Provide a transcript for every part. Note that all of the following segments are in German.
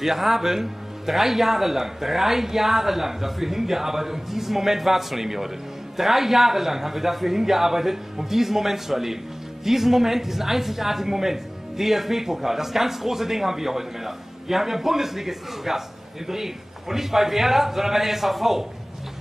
Wir haben drei Jahre lang, drei Jahre lang dafür hingearbeitet, um diesen Moment wahrzunehmen hier heute. Drei Jahre lang haben wir dafür hingearbeitet, um diesen Moment zu erleben. Diesen Moment, diesen einzigartigen Moment. DFB-Pokal, das ganz große Ding haben wir hier heute, Männer. Wir haben hier Bundesligisten zu Gast in Bremen. Und nicht bei Werder, sondern bei der SAV.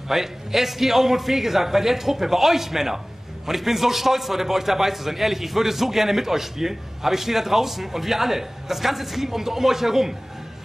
Bei SG Aum Fee gesagt, bei der Truppe, bei euch Männer. Und ich bin so stolz, heute bei euch dabei zu sein. Ehrlich, ich würde so gerne mit euch spielen, aber ich stehe da draußen und wir alle, das ganze Team um, um euch herum,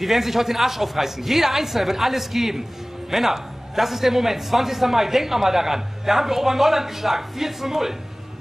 die werden sich heute den Arsch aufreißen. Jeder Einzelne wird alles geben. Männer, das ist der Moment. 20. Mai, denkt mal, mal daran. Da haben wir Oberneuland geschlagen. 4 zu 0.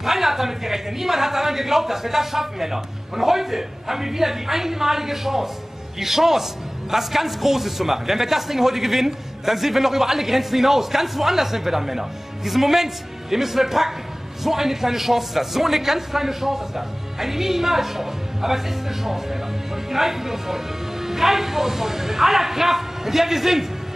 Keiner hat damit gerechnet. Niemand hat daran geglaubt, dass wir das schaffen, Männer. Und heute haben wir wieder die einmalige Chance. Die Chance, was ganz Großes zu machen. Wenn wir das Ding heute gewinnen, dann sind wir noch über alle Grenzen hinaus. Ganz woanders sind wir dann, Männer. Diesen Moment, den müssen wir packen. So eine kleine Chance ist das. So eine ganz kleine Chance ist das. Eine Minimalchance. Aber es ist eine Chance, Männer. Und die greifen wir uns heute greifen wir uns heute mit aller Kraft, in der wir sind.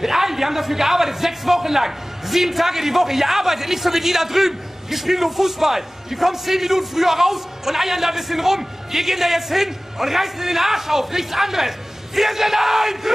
Mit allen. Wir haben dafür gearbeitet, sechs Wochen lang. Sieben Tage die Woche. Ihr arbeitet nicht so wie die da drüben. Die spielen nur Fußball. Die kommen zehn Minuten früher raus und eiern da ein bisschen rum. Wir gehen da jetzt hin und reißen den Arsch auf. Nichts anderes. Wir sind eins!